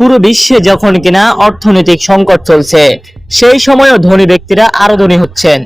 পুরো বিশ্বে যখন কিনা অর্থনৈতিক সংকট চলছে, সেই সময়ও ধনী ব্যক্তিরা আরও ধনী হচ্ছেন।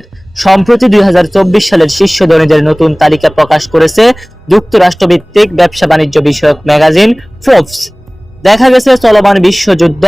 সম্প্রতি দুই হাজার চব্বিশ সালের শীর্ষ ধনীদের নতুন তালিকা প্রকাশ করেছে যুক্তরাষ্ট্রভিত্তিক ব্যবসা বাণিজ্য বিষয়ক ম্যাগাজিন ফোর্বস। দেখা গেছে, চলমান বিশ্বযুদ্ধ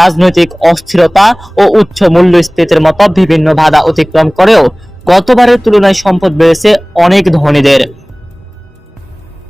রাজনৈতিক অস্থিরতা ও উচ্চ মূল্যস্ফীতির মতো বিভিন্ন বাধা অতিক্রম করেও গতবারের তুলনায় সম্পদ বেড়েছে অনেক ধনীদের।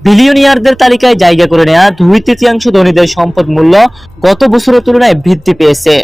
বিলিয়নিয়ারদের তালিকায় জায়গা করে নেয়া দুই তৃতীয়াংশ ধনীদের সম্পদ মূল্য গত বছরের তুলনায় বৃদ্ধি পেয়েছে।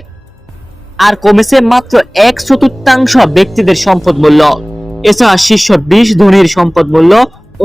আর কমেছে মাত্র এক চতুর্থাংশ ব্যক্তিদের সম্পদ মূল্য। এছাড়া শীর্ষ বিশ ধনীর সম্পদ মূল্য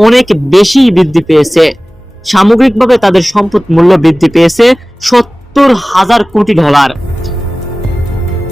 অনেক বেশি বৃদ্ধি পেয়েছে। সামগ্রিকভাবে তাদের সম্পদ মূল্য বৃদ্ধি পেয়েছে সত্তর হাজার কোটি ডলার।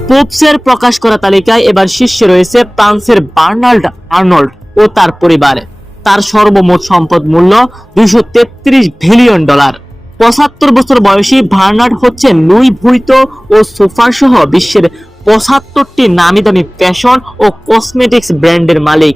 পোপসের প্রকাশ করা তালিকায় এবার শীর্ষে রয়েছে ফ্রান্সের বার্নাল্ড আর্নল্ড ও তার পরিবার। তার সর্বমোট সম্পদ মূল্য দুইশো তেত্রিশ বিলিয়ন ডলার। পঁচাত্তর বছর বয়সী ভার্নার্ড হচ্ছে লুই ভুইতো ও সোফার সহ বিশ্বের পঁচাত্তরটি নামি দামি ফ্যাশন ও কসমেটিক্স ব্র্যান্ডের মালিক।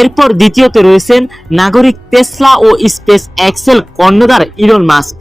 এরপর দ্বিতীয়তে রয়েছেন নাগরিক টেসলা ও স্পেস এক্সেল কর্ণধার ইলন মাস্ক।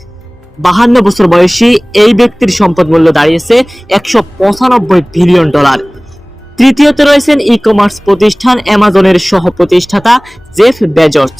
বাহান্ন বছর বয়সী এই ব্যক্তির সম্পদ মূল্য দাঁড়িয়েছে একশো পঁচানব্বই বিলিয়ন ডলার। তৃতীয়তে রয়েছেন ই কমার্স প্রতিষ্ঠান অ্যামাজনের সহ প্রতিষ্ঠাতা জেফ বেজস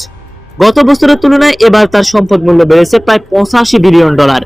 গত বছরের তুলনায় এবার তার সম্পদ মূল্য বেড়েছে প্রায় পঁচাশি বিলিয়ন ডলার।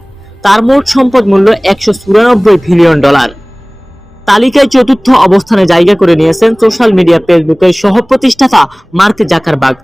তার মোট সম্পদ মূল্য একশো চুরানব্বই বিলিয়ন ডলার। তালিকায় চতুর্থ অবস্থানে জায়গা করে নিয়েছেন সোশ্যাল মিডিয়া ফেসবুকের সহ প্রতিষ্ঠাতা মার্ক জাকারবাগ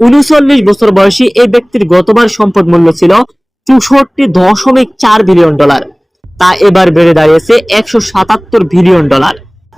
উনচল্লিশ বছর বয়সী এই ব্যক্তির গতবার সম্পদ মূল্য ছিল চৌষট্টি দশমিক চার বিলিয়ন ডলার। তা এবার বেড়ে দাঁড়িয়েছে একশো সাতাত্তর বিলিয়ন ডলার।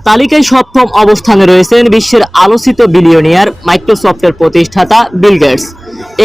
তালিকায় সপ্তম অবস্থানে রয়েছেন বিশ্বের আলোচিত বিলিয়নিয়ার মাইক্রোসফটের প্রতিষ্ঠাতা বিল গেটস।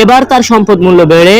এবার তার সম্পদ মূল্য বেড়ে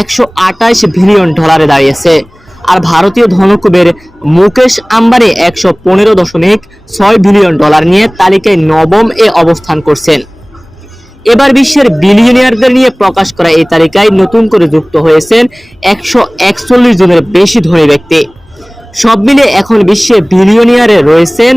একশো আঠাশ বিলিয়ন ডলারে দাঁড়িয়েছে। আর ভারতীয় ধনকুবের মুকেশ আম্বানি একশো পনেরো দশমিক ছয় বিলিয়ন ডলার নিয়ে তালিকায় নবম এ অবস্থান করছেন। এবার বিশ্বের বিলিয়নিয়ারদের নিয়ে প্রকাশ করা এই তালিকায় নতুন করে যুক্ত হয়েছেন একশো একচল্লিশ জনের বেশি ধনী ব্যক্তি। সব মিলে এখন বিশ্বে বিলিয়নিয়ারে রয়েছেন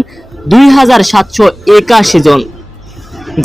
দুই হাজার সাতশো একাশি জন।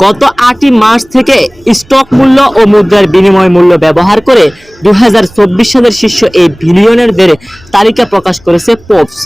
গত আটই মার্চ থেকে স্টক মূল্য ও মুদ্রার বিনিময় মূল্য ব্যবহার করে দু হাজার চব্বিশ সালের শীর্ষ এই বিলিয়নারদের তালিকা প্রকাশ করেছে পোপস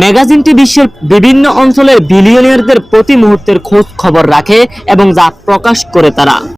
ম্যাগাজিনটি বিশ্বের বিভিন্ন অঞ্চলের বিলিয়নিয়ারদের প্রতি মুহূর্তের খোঁজ খবর রাখে এবং যা প্রকাশ করে তারা।